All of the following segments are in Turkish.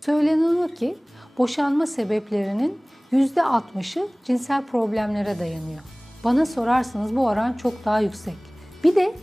Söylenen o ki boşanma sebeplerinin %60'ı cinsel problemlere dayanıyor. Bana sorarsanız bu oran çok daha yüksek. Bir de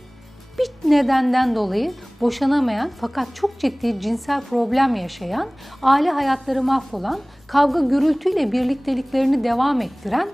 bir nedenden dolayı boşanamayan fakat çok ciddi cinsel problem yaşayan, aile hayatları mahvolan, kavga gürültüyle birlikteliklerini devam ettiren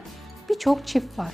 birçok çift var.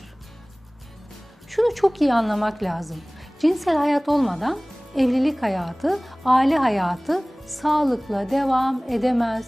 Şunu çok iyi anlamak lazım. Cinsel hayat olmadan evlilik hayatı, aile hayatı sağlıkla devam edemez.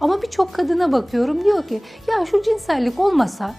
Ama birçok kadına bakıyorum diyor ki ya şu cinsellik olmasa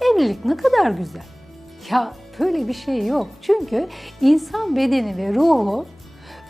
evlilik ne kadar güzel. Ya böyle bir şey yok. Çünkü insan bedeni ve ruhu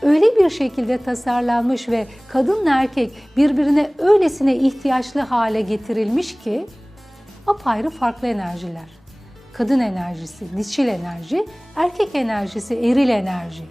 öyle bir şekilde tasarlanmış ve kadınla erkek birbirine öylesine ihtiyaçlı hale getirilmiş ki apayrı farklı enerjiler. Kadın enerjisi, dişil enerji, erkek enerjisi, eril enerji.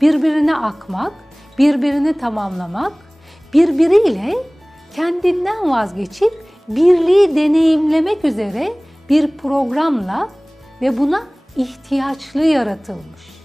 Birbirine akmak, birbirini tamamlamak, birbiriyle kendinden vazgeçip birliği deneyimlemek üzere bir programla ve buna ihtiyaçlı yaratılmış.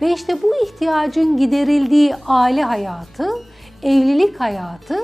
Ve işte bu ihtiyacın giderildiği aile hayatı, evlilik hayatı,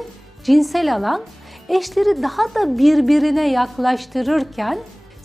cinsel alan eşleri daha da birbirine yaklaştırırken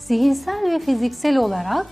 zihinsel ve fiziksel olarak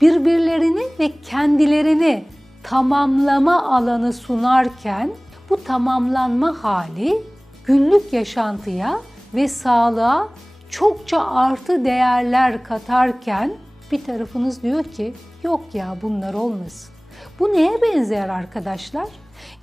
birbirlerini ve kendilerini tamamlama alanı sunarken bu tamamlanma hali günlük yaşantıya ve sağlığa çokça artı değerler katarken bir tarafınız diyor ki yok ya bunlar olmasın. Bu neye benzer arkadaşlar?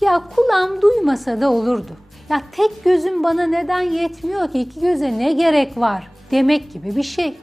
Ya kulağım duymasa da olurdu. Ya tek gözüm bana neden yetmiyor ki iki göze ne gerek var demek gibi bir şey.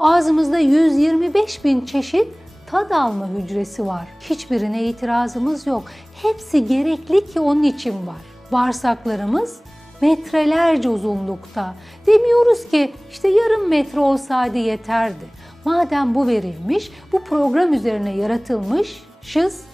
Ağzımızda 125 bin çeşit tad alma hücresi var. Hiçbirine itirazımız yok. Hepsi gerekli ki onun için var. Bağırsaklarımız metrelerce uzunlukta. Demiyoruz ki işte yarım metre olsaydı yeterdi. Madem bu verilmiş, bu program üzerine yaratılmışız,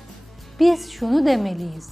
biz şunu demeliyiz.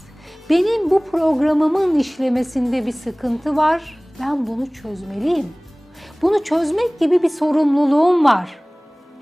Benim bu programımın işlemesinde bir sıkıntı var. Ben bunu çözmeliyim. Bunu çözmek gibi bir sorumluluğum var.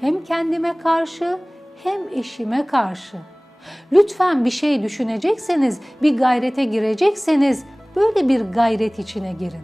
Hem kendime karşı hem eşime karşı. Lütfen bir şey düşünecekseniz, bir gayrete girecekseniz böyle bir gayret içine girin.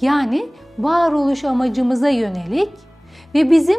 Yani varoluş amacımıza yönelik ve bizim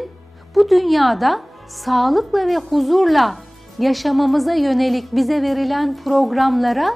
bu dünyada sağlıkla ve huzurla yaşamamıza yönelik bize verilen programlara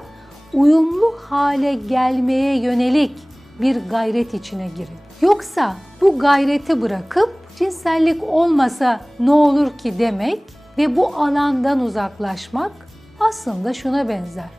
uyumlu hale gelmeye yönelik bir gayret içine girin. Yoksa bu gayreti bırakıp cinsellik olmasa ne olur ki demek ve bu alandan uzaklaşmak aslında şuna benzer.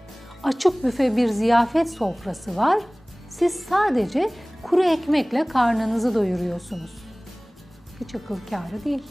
Açık büfe bir ziyafet sofrası var. Siz sadece kuru ekmekle karnınızı doyuruyorsunuz. Hiç akıl kârı değil.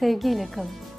Sevgiyle kalın.